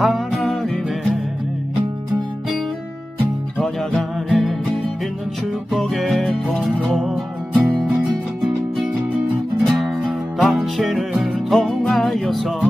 하나님의 언약 안에 있는 축복의 통로 당신을 통하여서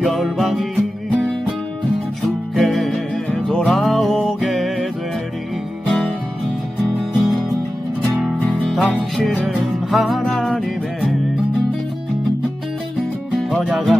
열방이 주께 돌아오게 되리. 당신은 하나님의 언약 있는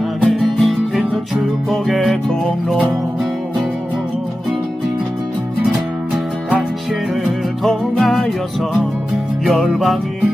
축복의 통로. 당신을 통하여서 열방이